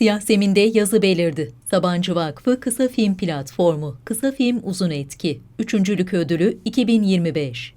Siyah zeminde yazı belirdi. Sabancı Vakfı Kısa Film Platformu, Kısa Film Uzun Etki, Üçüncülük Ödülü 2025.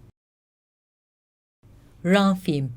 Ran Film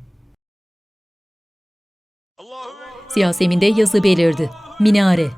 Siyah zeminde yazı belirdi. Minare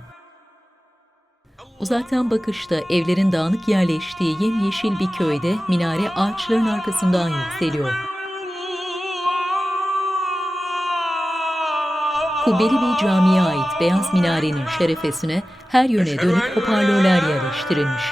Uzaktan bakışta evlerin dağınık yerleştiği yemyeşil bir köyde minare ağaçların arkasından yükseliyor. Kubbeli bir camiye ait beyaz minarenin şerefesine her yöne dönük hoparlörler yerleştirilmiş.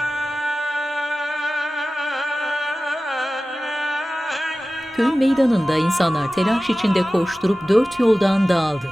Köyün meydanında insanlar telaş içinde koşturup dört yoldan dağıldı.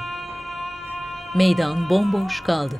Meydan bomboş kaldı.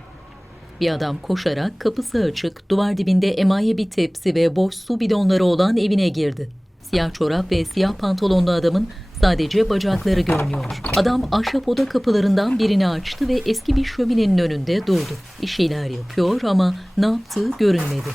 Bir adam koşarak kapısı açık, duvar dibinde emaye bir tepsi ve boş su bidonları olan evine girdi. Siyah çorap ve siyah pantolonlu adamın sadece bacakları görünüyor. Adam ahşap oda kapılarından birini açtı ve eski bir şöminenin önünde durdu. Bir şeyler yapıyor ama ne yaptığı görünmedi.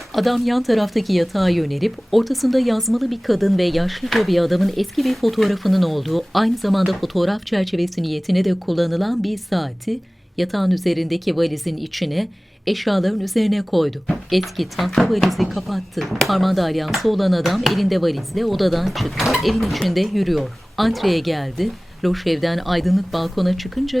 Adam yan taraftaki yatağa yönelip ortasında yazmalı bir kadın ve yaşlıca bir adamın eski bir fotoğrafının olduğu aynı zamanda fotoğraf çerçevesi niyetine de kullanılan bir saati yatağın üzerindeki valizin içine eşyaların üzerine koydu. Eski tahta valizi kapattı. Parmağında alyansı olan adam elinde valizle odadan çıktı. Evin içinde yürüyor. Antreye geldi. Loş evden aydınlık balkona çıkınca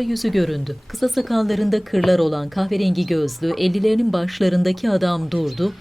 yüzü göründü. Kısa sakallarında kırlar olan kahverengi gözlü, ellilerinin başlarındaki adam durdu.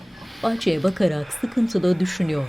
Bahçeye bakarak sıkıntılı düşünüyor.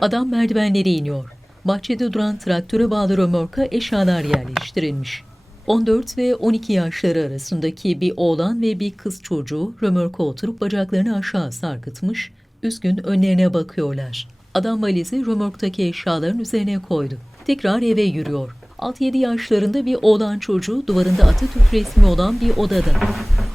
Adam merdivenleri iniyor. Bahçede duran traktöre bağlı römorka eşyalar yerleştirilmiş. 14 ve 12 yaşları arasındaki bir oğlan ve bir kız çocuğu römorka oturup bacaklarını aşağı sarkıtmış, üzgün önlerine bakıyorlar. Adam valizi römorktaki eşyaların üzerine koydu. Tekrar eve yürüyor. 6-7 yaşlarında bir oğlan çocuğu duvarında Atatürk resmi olan bir odada.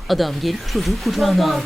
Adam gelip çocuğu kucağına aldı.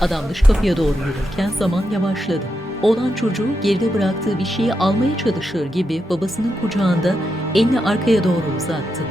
Adam dış kapıya doğru yürürken zaman yavaşladı. Oğlan çocuğu geride bıraktığı bir şeyi almaya çalışır gibi babasının kucağında elini arkaya doğru uzattı.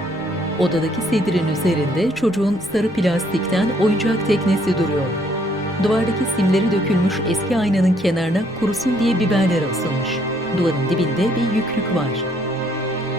Odadaki sedirin üzerinde çocuğun sarı plastikten oyuncak teknesi duruyor. Duvardaki simleri dökülmüş eski aynanın kenarına kurusun diye biberler asılmış. Duvarın dibinde bir yüklük var.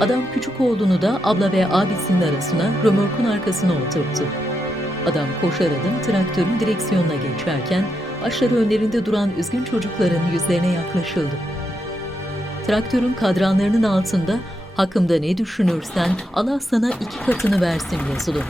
Adam küçük oğlunu da abla ve abisinin arasına römorkun arkasına oturttu. Adam koşar adım traktörün direksiyonuna geçerken başları önlerinde duran üzgün çocukların yüzlerine yaklaşıldı. Traktörün kadranlarının altında hakkımda ne düşünürsen Allah sana iki katını versin yazılı.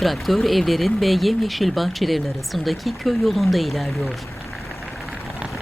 Traktör evlerin ve yemyeşil bahçelerin arasındaki köy yolunda ilerliyor.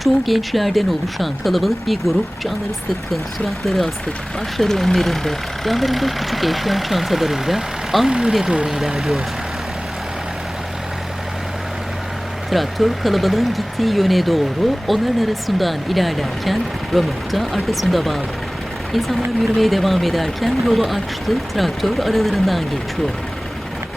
Çoğu gençlerden oluşan kalabalık bir grup canları sıkkın, suratları asık, başları önlerinde, yanlarında küçük eşya çantalarıyla aynı yöne doğru ilerliyor. Traktör kalabalığın gittiği yöne doğru onların arasından ilerlerken römork da arkasında bağlı. İnsanlar yürümeye devam ederken yolu açtı, traktör aralarından geçiyor.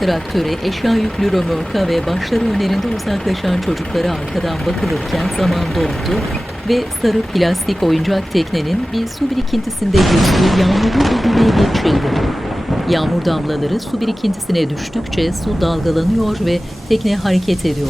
Traktöre eşya yüklü römorka ve başları önlerinde uzaklaşan çocuklara arkadan bakılırken zaman dondu ve sarı plastik oyuncak teknenin bir su birikintisinde yüzdüğü yağmurlu bir geçildi. Yağmur damlaları su birikintisine düştükçe su dalgalanıyor ve tekne hareket ediyor.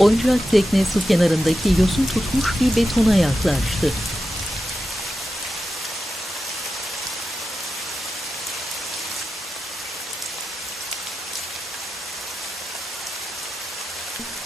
Oyuncak tekne su kenarındaki yosun tutmuş bir betona yaklaştı.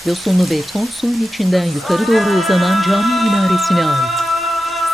Yosunlu beton suyun içinden yukarı doğru uzanan cami minaresine ait.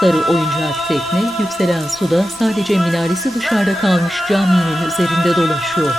Sarı oyuncak tekne yükselen suda sadece minaresi dışarıda kalmış caminin üzerinde dolaşıyor.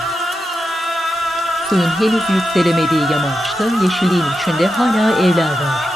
Suyun henüz yükselemediği yamaçta yeşilliğin içinde hala evler var.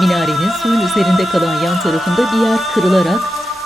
Minarenin suyun üzerinde kalan yan tarafında bir yer kırılarak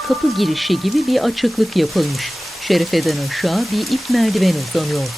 kapı girişi gibi bir açıklık yapılmış. Şerefeden aşağı bir ip merdiven uzanıyor.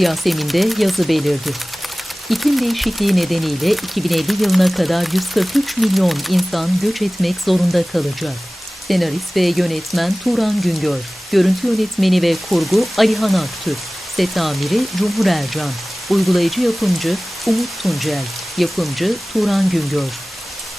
Yasemin'de yazı belirdi. İklim değişikliği nedeniyle 2050 yılına kadar 143 milyon insan göç etmek zorunda kalacak. Senarist ve yönetmen Turan Güngör, görüntü yönetmeni ve kurgu Alihan Aktürk, set amiri Cumhur Ercan. Uygulayıcı yapımcı Umut Tuncel. Yapımcı Turan Güngör.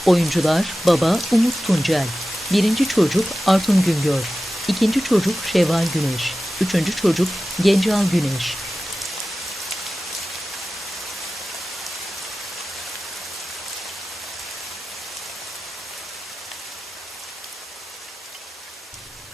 Oyuncular Baba Umut Tuncel. Birinci çocuk Artun Güngör. İkinci çocuk Şevval Güneş. Üçüncü çocuk Gencal Güneş.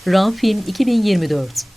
RAM Film 2024